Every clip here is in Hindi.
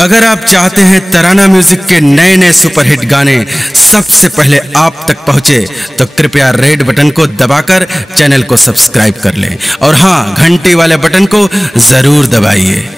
अगर आप चाहते हैं तराना म्यूज़िक के नए नए सुपरहिट गाने सबसे पहले आप तक पहुँचे तो कृपया रेड बटन को दबाकर चैनल को सब्सक्राइब कर लें। और हाँ घंटी वाले बटन को ज़रूर दबाइए।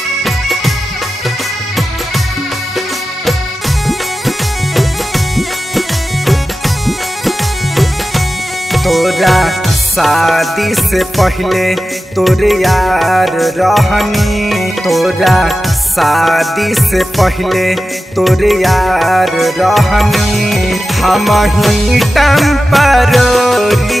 तोरा शादी से पहले तोरे यार रहनी। तोरा शादी से पहले तोरे यार रहनी। हम ही टेम्परोरी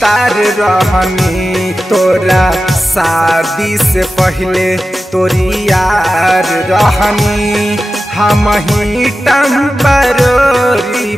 तार रहनी। तोरा शादी से पहले तोरी यार रहनी। हम ही टेम्परोरी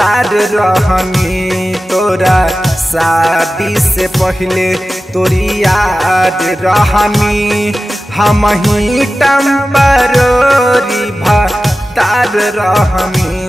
तार रहनी तोरा शादी से पहले तोरी याद रहनी हम ही टेम्परोरी तार रहनी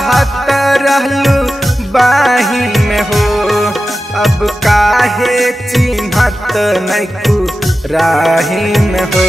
रहत रहलू, बाही में हो। अब काहे चिन्हत नैकू राही में हो?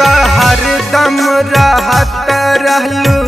तो हरदम रहत रहलू,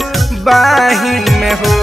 बाही में हो।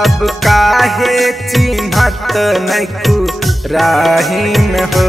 अब काहे चिन्हत नैकू राही में हो?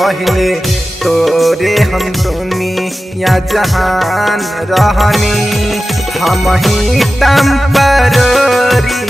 पहले तोरे हम दुनिया जहान रहनी? हम ही टेम्परोरी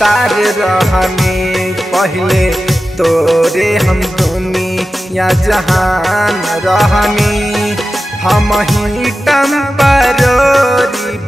तार रहनी। पहले तोरे हम दुनिया जहान रहनी। हम ही टेम्परोरी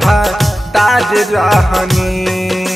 तार रहनी।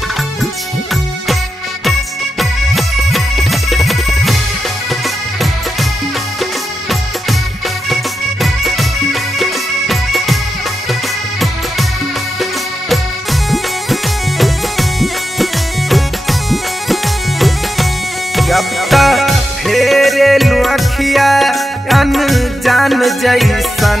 जैसन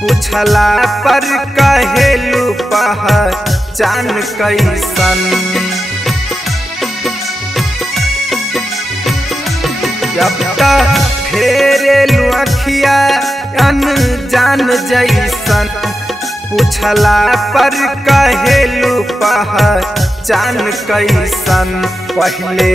पूछला पर कहेलू पहचान कैसन। जब तक फेरे लुअखिया अनजान जैसन पूछला पर कहेलू पहचान कैसन? पहले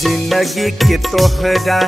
ज़िंदगी के तोहरा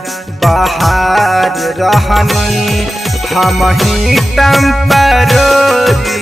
बाहर रहनी। हम ही टेम्परोरी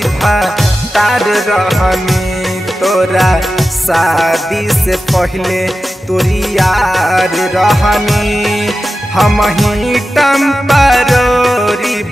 तार रहनी। तोरा शादी से पहले तोरी यार रहनी। हम ही टेम्परोरी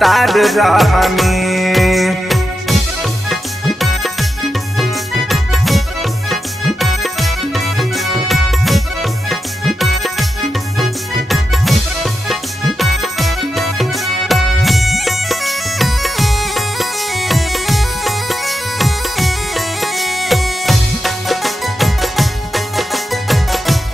तार रहनी।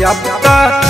जब तक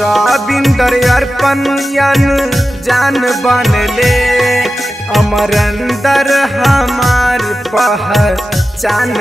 रविंदर अर्पण यन जान बनले अमरंदर हमार पहचान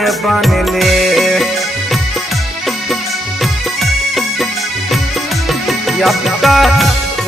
जब तक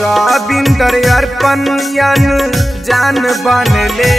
रविंदर जान बनले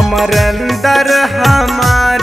अमरंदर हमार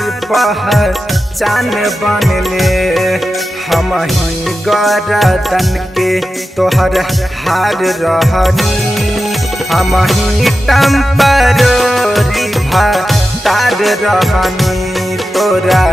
पहचान बनले हम ही के तोहर हार रहनी। हम ही टम्परोरी तार रहनी। तोरा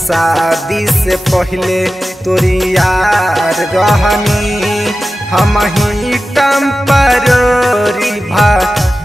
शादी से पहले तोरी यार रहनी। हम ही टम्परोरी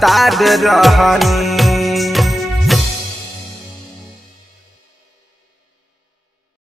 तार रहनी।